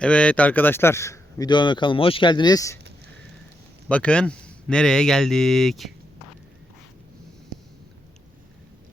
Evet arkadaşlar videoma kanalıma hoş geldiniz. Bakın nereye geldik.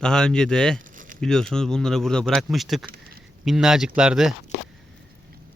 Daha önce de biliyorsunuz bunları burada bırakmıştık. Minnacıklardı.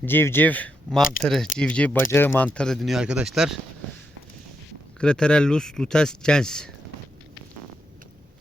Civciv mantarı, civciv bacağı mantarı deniyor arkadaşlar. Craterellus lutescens.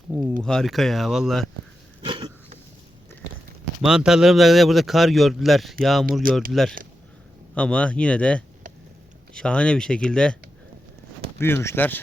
Uu, harika ya vallahi. Mantarlarımız arkadaşlar burada kar gördüler, yağmur gördüler. Ama yine de şahane bir şekilde büyümüşler.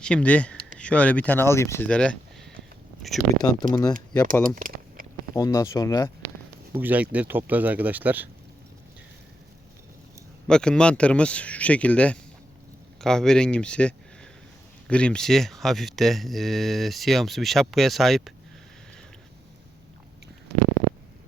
Şimdi şöyle bir tane alayım sizlere. Küçük bir tanıtımını yapalım. Ondan sonra bu güzellikleri toplarız arkadaşlar. Bakın mantarımız şu şekilde kahverengimsi, grimsi, hafif de e, siyahımsı bir şapkaya sahip.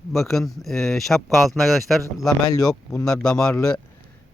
Bakın e, şapka altında arkadaşlar lamel yok. Bunlar damarlı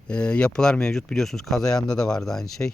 e, yapılar mevcut. Biliyorsunuz kaz ayağında da vardı aynı şey.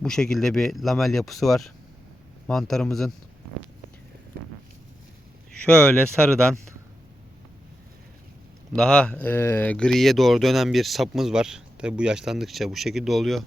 Bu şekilde bir lamel yapısı var. Mantarımızın. Şöyle sarıdan daha e, griye doğru dönen bir sapımız var. Tabi bu yaşlandıkça bu şekilde oluyor.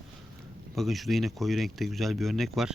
Bakın şurada yine koyu renkte güzel bir örnek var.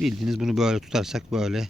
Bildiğiniz bunu böyle tutarsak böyle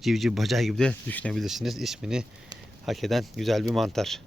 civciv bacağı gibi de düşünebilirsiniz. İsmini hak eden güzel bir mantar.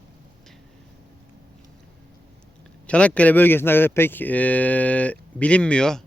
Çanakkale bölgesinde pek e, bilinmiyor.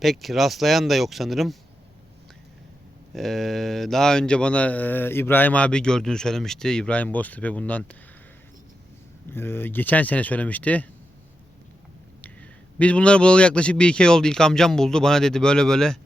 Pek rastlayan da yok sanırım. E, daha önce bana e, İbrahim abi gördüğünü söylemişti. İbrahim Boztepe bundan e, geçen sene söylemişti. Biz bunları bulalı yaklaşık bir iki ay oldu. İlk amcam buldu. Bana dedi böyle böyle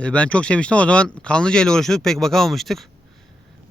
Ben çok sevmiştim o zaman kanlıca ile uğraşıyorduk pek bakamamıştık.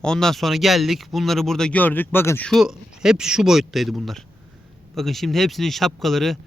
Ondan sonra geldik bunları burada gördük. Bakın şu hepsi şu boyuttaydı bunlar. Bakın şimdi hepsinin şapkaları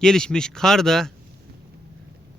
gelişmiş karda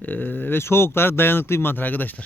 e, ve soğuklara dayanıklı bir mantar arkadaşlar.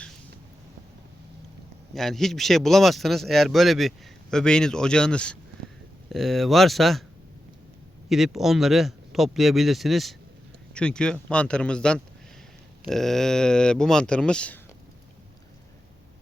Yani hiçbir şey bulamazsanız eğer böyle bir öbeğiniz ocağınız e, varsa gidip onları toplayabilirsiniz. Çünkü mantarımızdan ee, bu mantarımız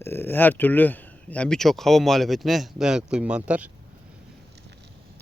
e, her türlü yani birçok hava muhalefetine dayanıklı bir mantar.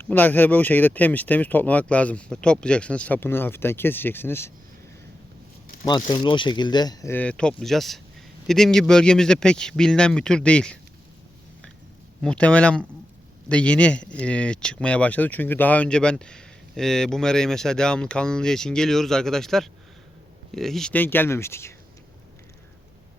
Bunu arkadaşlar bu şekilde temiz temiz toplamak lazım. Toplayacaksınız. Sapını hafiften keseceksiniz. Mantarımızı o şekilde e, toplayacağız. Dediğim gibi bölgemizde pek bilinen bir tür değil. Muhtemelen de yeni e, çıkmaya başladı. Çünkü daha önce ben e, bu merayı mesela devamlı kanlıca için geliyoruz arkadaşlar hiç denk gelmemiştik.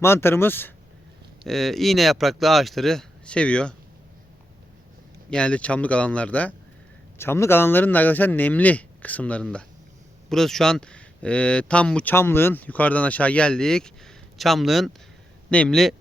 Mantarımız e, iğne yapraklı ağaçları seviyor. Genelde çamlık alanlarda. Çamlık alanların da arkadaşlar nemli kısımlarında. Burası şu an e, tam bu çamlığın yukarıdan aşağı geldik. Çamlığın nemli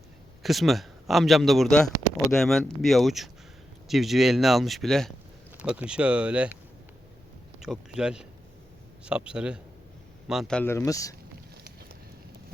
kısmı. Amcam da burada. O da hemen bir avuç civcivi eline almış bile. Bakın şöyle çok güzel sapsarı mantarlarımız.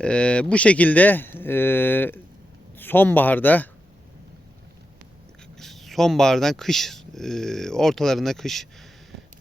Ee, bu şekilde e, sonbaharda sonbahardan kış e, ortalarına kış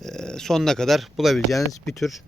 e, sonuna kadar bulabileceğiniz bir tür.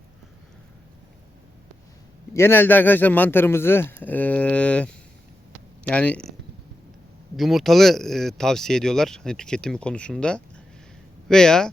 Genelde arkadaşlar mantarımızı e, yani yumurtalı e, tavsiye ediyorlar hani tüketimi konusunda veya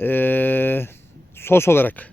e, sos olarak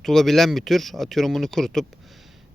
kurutulabilen bir tür. Atıyorum bunu kurutup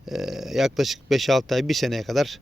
e, yaklaşık 5-6 ay 1 seneye kadar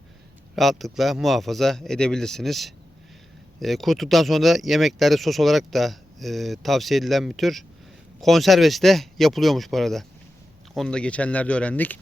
rahatlıkla muhafaza edebilirsiniz. E, kuruttuktan sonra da yemeklerde sos olarak da e, tavsiye edilen bir tür. Konservesi de yapılıyormuş bu arada. Onu da geçenlerde öğrendik.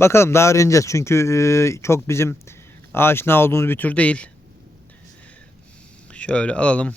Bakalım daha öğreneceğiz. Çünkü çok bizim aşina olduğumuz bir tür değil. Şöyle alalım.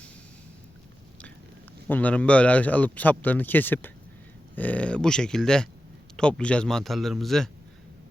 Bunların böyle alıp saplarını kesip e, bu şekilde toplayacağız mantarlarımızı.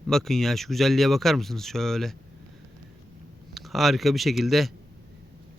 Bakın ya şu güzelliğe bakar mısınız şöyle. Harika bir şekilde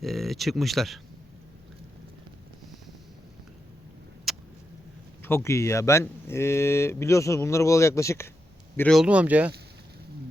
e, çıkmışlar. Çok iyi ya. Ben e, biliyorsunuz bunları bulalı yaklaşık bir ay oldu mu amca?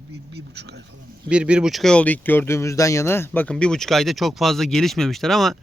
Bir, bir buçuk ay falan. oldu. Bir, bir buçuk ay oldu ilk gördüğümüzden yana. Bakın bir buçuk ayda çok fazla gelişmemişler ama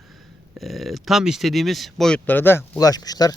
e, tam istediğimiz boyutlara da ulaşmışlar.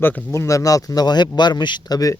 Bakın bunların altında falan hep varmış. Tabi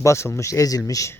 basılmış, ezilmiş.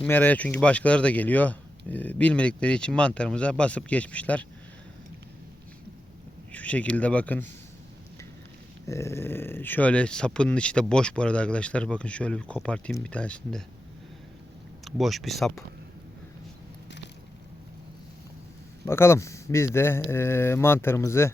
Meraya çünkü başkaları da geliyor. e, bilmedikleri için mantarımıza basıp geçmişler. Şu şekilde bakın. Ee, şöyle sapının içi de boş bu arada arkadaşlar. Bakın şöyle bir kopartayım bir tanesini de. Boş bir sap. Bakalım biz de e, mantarımızı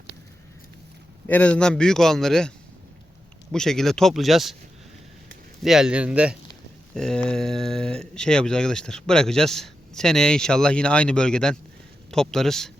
en azından büyük olanları bu şekilde toplayacağız. Diğerlerini de e, şey yapacağız arkadaşlar. Bırakacağız. Seneye inşallah yine aynı bölgeden toplarız.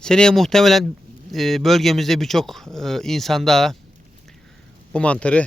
Seneye muhtemelen e, bölgemizde birçok e, insan daha bu mantarı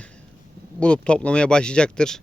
bulup toplamaya başlayacaktır.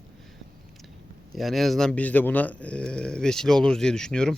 Yani en azından biz de buna e, vesile oluruz diye düşünüyorum.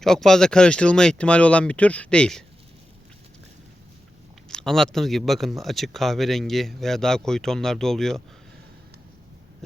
Çok fazla karıştırılma ihtimali olan bir tür değil. Anlattığımız gibi bakın açık kahverengi veya daha koyu tonlarda oluyor.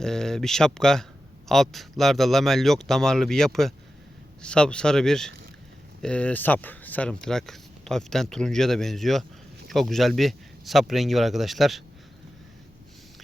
E, bir şapka. Altlarda lamel yok. Damarlı bir yapı. Sap, sarı bir e, sap. Sarımtırak. Hafiften turuncuya da benziyor. Çok güzel bir sap rengi var arkadaşlar.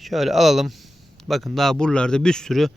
Şöyle alalım. Bakın daha buralarda bir sürü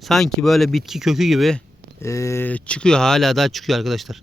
sanki böyle bitki kökü gibi e, çıkıyor. Hala daha çıkıyor arkadaşlar.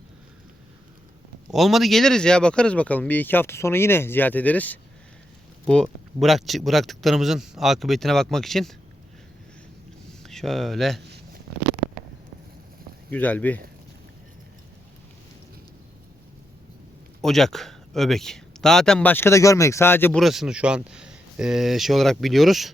Olmadı geliriz ya bakarız bakalım. Bir iki hafta sonra yine ziyaret ederiz. Bu bırak, bıraktıklarımızın akıbetine bakmak için. Şöyle güzel bir ocak, öbek. Zaten başka da görmedik. Sadece burasını şu an e, şey olarak biliyoruz.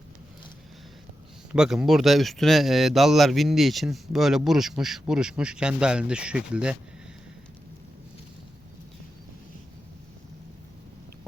Bakın burada üstüne e, dallar bindiği için böyle buruşmuş, buruşmuş kendi halinde şu şekilde.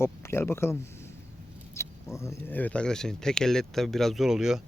Hop gel bakalım. Evet arkadaşlar tek elle tabi biraz zor oluyor.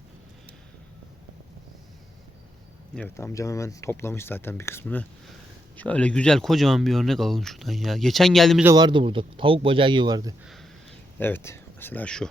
Evet amcam hemen toplamış zaten bir kısmını. Şöyle güzel kocaman bir örnek alalım şuradan ya. Geçen geldiğimizde vardı burada. Tavuk bacağı gibi vardı. Evet. Mesela şu.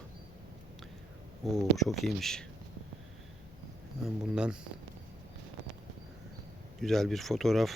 Oo çok iyiymiş. Ben bundan güzel bir fotoğraf.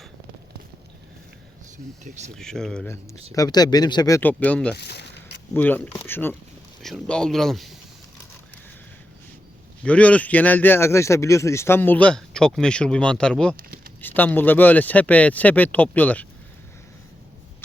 Şöyle. Tabii tabii benim sepete toplayalım da. Buyurun şunu şunu dolduralım. Görüyoruz genelde arkadaşlar biliyorsunuz İstanbul'da çok meşhur bir mantar bu. İstanbul'da böyle sepet sepet topluyorlar.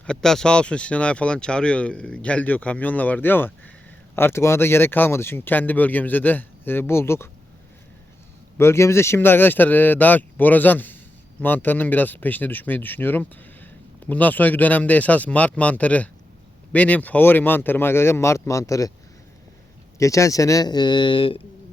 Hatta sağ olsun Sinan abi falan çağırıyor. Gel diyor kamyonla var diyor ama artık ona da gerek kalmadı. Çünkü kendi bölgemizde de e, bulduk. Bölgemizde şimdi arkadaşlar e, daha borazan mantarının biraz peşine düşmeyi düşünüyorum. Bundan sonraki dönemde esas mart mantarı benim favori mantarım arkadaşlar mart mantarı. Geçen sene e,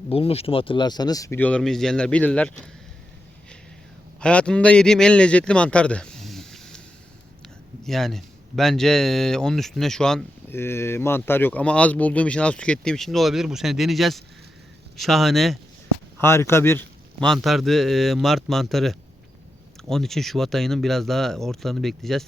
bulmuştum hatırlarsanız videolarımı izleyenler bilirler. Hayatımda yediğim en lezzetli mantardı. Yani bence e, onun üstüne şu an e, mantar yok. Ama az bulduğum için az tükettiğim için de olabilir. Bu sene deneyeceğiz. Şahane harika bir mantardı e, mart mantarı. Onun için Şubat ayının biraz daha ortalarını bekleyeceğiz.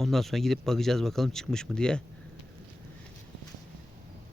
Ondan sonra gidip bakacağız bakalım çıkmış mı diye.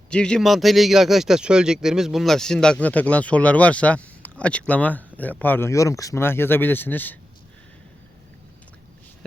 Civciv mantarı ile ilgili arkadaşlar söyleyeceklerimiz bunlar. Sizin de aklına takılan sorular varsa açıklama e, pardon yorum kısmına yazabilirsiniz.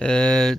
Ee,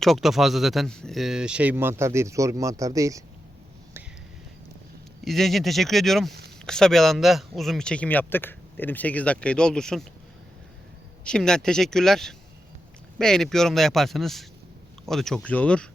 çok da fazla zaten e, şey bir mantar değil. Zor bir mantar değil. İzlediğiniz için teşekkür ediyorum. Kısa bir alanda uzun bir çekim yaptık. Dedim 8 dakikayı doldursun. Şimdiden teşekkürler. Beğenip yorum da yaparsanız o da çok güzel olur.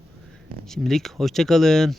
Şimdilik hoşçakalın.